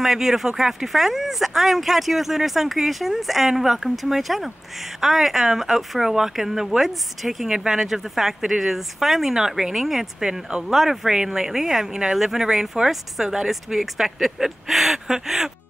my beautiful crafty friends. I'm Katya with Lunar Sun Creations and welcome to my channel. I am out for a walk in the woods taking advantage of the fact that it is finally not raining. It's been a lot of rain lately. I mean I live in a rainforest so that is to be expected.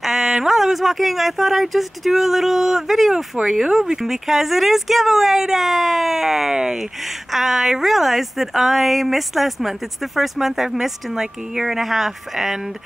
and while I was walking I thought I'd just do a little video for you because it is giveaway day! I realized that I missed last month. It's the first month I've missed in like a year and a half and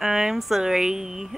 I'm sorry.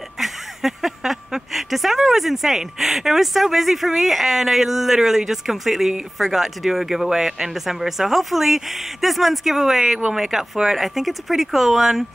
December was insane. It was so busy for me and I literally just completely forgot to do a giveaway in December. So hopefully this month's giveaway will make up for it. I think it's a pretty cool one.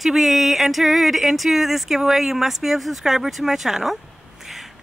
To be entered into this giveaway, you must be a subscriber to my channel.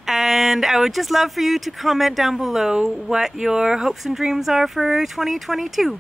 And I would just love for you to comment down below what your hopes and dreams are for 2022.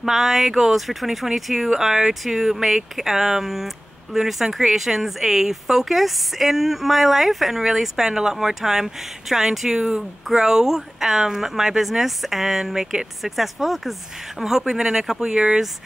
My goals for 2022 are to make um, Lunar Sun Creations a focus in my life and really spend a lot more time trying to grow um, my business and make it successful because I'm hoping that in a couple years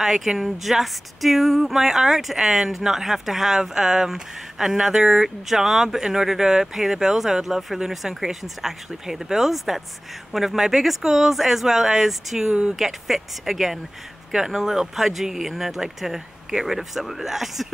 I can just do my art and not have to have um, another job in order to pay the bills. I would love for Lunar Sun Creations to actually pay the bills. That's one of my biggest goals as well as to get fit again. I've gotten a little pudgy and I'd like to get rid of some of that.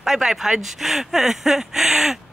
bye bye Pudge.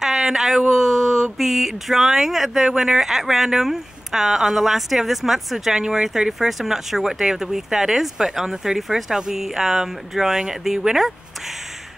and I will be drawing the winner at random uh, on the last day of this month, so January 31st. I'm not sure what day of the week that is, but on the 31st I'll be um, drawing the winner.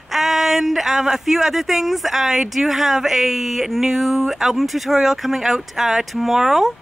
And um, a few other things. I do have a new album tutorial coming out uh, tomorrow.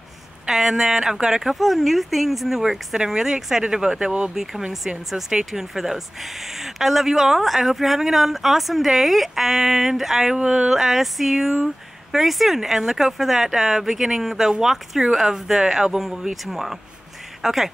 And then I've got a couple of new things in the works that I'm really excited about that will be coming soon, so stay tuned for those. I love you all. I hope you're having an awesome day, and I will uh, see you very soon. And look out for that uh, beginning, the walkthrough of the album will be tomorrow. Okay,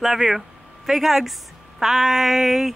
love you. Big hugs. Bye.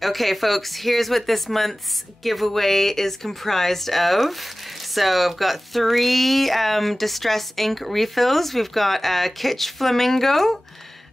Okay, folks, here's what this month's giveaway is comprised of. So I've got three um, Distress ink refills. We've got uh, Kitsch Flamingo,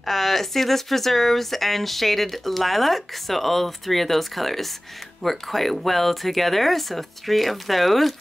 uh, Seedless Preserves, and Shaded Lilac. So all three of those colors work quite well together. So three of those.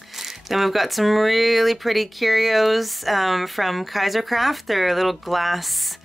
Then we've got some really pretty curios um, from Kaisercraft. They're little glass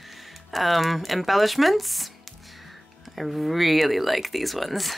um, embellishments. I really like these ones.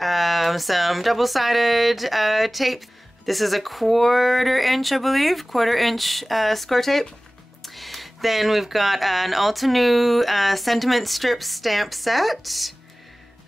Um, some double-sided uh, tape this is a quarter inch, I believe, quarter inch uh, Scor-Tape. Then we've got an Altenew uh, sentiment strip stamp set.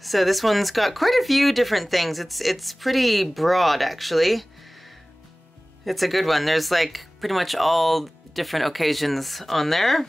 So this one's got quite a few different things. It's it's pretty broad actually. It's a good one. There's like pretty much all different occasions on there.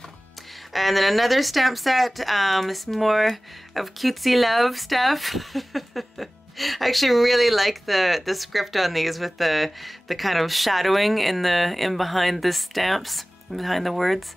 And then another stamp set. Um, it's more of cutesy love stuff. I actually really like the the script on these with the the kind of shadowing in the in behind the stamps, behind the words.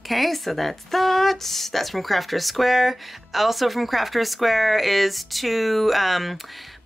Okay, so that's that. That's from Crafters Square. Also from Crafters Square is two um,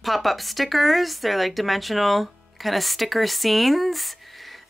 pop-up stickers. They're like dimensional kind of sticker scenes.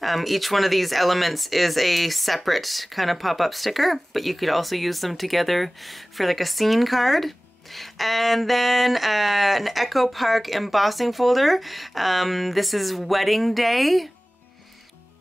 Um, each one of these elements is a separate kind of pop-up sticker, but you could also use them together for like a scene card. And then uh, an Echo Park embossing folder. Um, this is Wedding Day.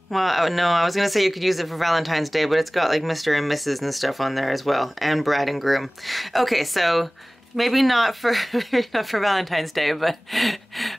Well, no, I was gonna say you could use it for Valentine's Day, but it's got like Mr. and Mrs. and stuff on there as well, and bride and groom. Okay, so maybe not for maybe not for Valentine's Day, but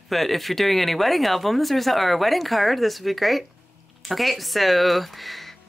but if you're doing any wedding albums or, so, or a wedding card, this would be great. Okay, so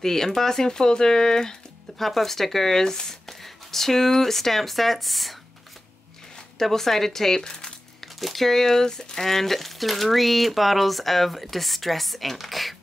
the embossing folder, the pop-up stickers, two stamp sets, double-sided tape, the curios, and three bottles of Distress ink.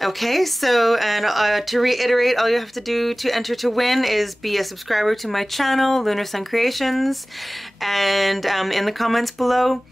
Okay, so, and uh, to reiterate, all you have to do to enter to win is be a subscriber to my channel, Lunar Sun Creations, and um, in the comments below,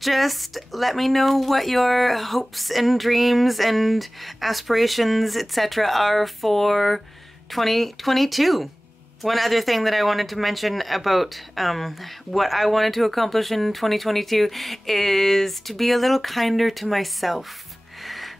just let me know what your hopes and dreams and aspirations, etc. are for 2022. One other thing that I wanted to mention about um, what I wanted to accomplish in 2022 is to be a little kinder to myself.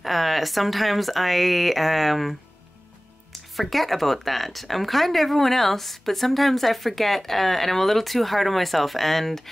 Uh, sometimes I um, forget about that. I'm kind to everyone else, but sometimes I forget uh, and I'm a little too hard on myself. And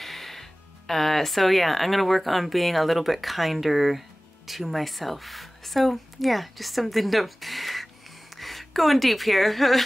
uh, so yeah, I'm gonna work on being a little bit kinder to myself. So yeah, just something to going deep here.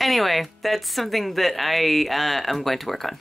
anyway, that's something that I uh, am going to work on.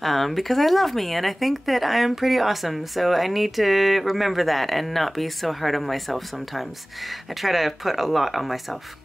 Um, because I love me and I think that I am pretty awesome. So I need to remember that and not be so hard on myself sometimes. I try to put a lot on myself.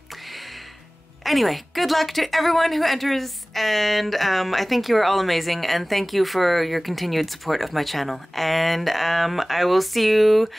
Anyway, good luck to everyone who enters, and um, I think you are all amazing, and thank you for your continued support of my channel. And um, I will see you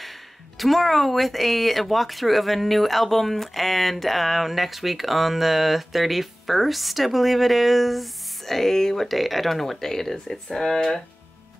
tomorrow with a, a, walkthrough of a new album, and uh, next week on the 31st, I believe it is. A what day? I don't know what day it is. It's uh,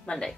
Monday.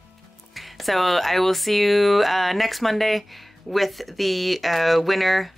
So I will see you uh, next Monday with the uh, winner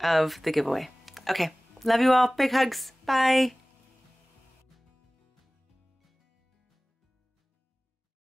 of the giveaway. Okay. Love you all. Big hugs. Bye.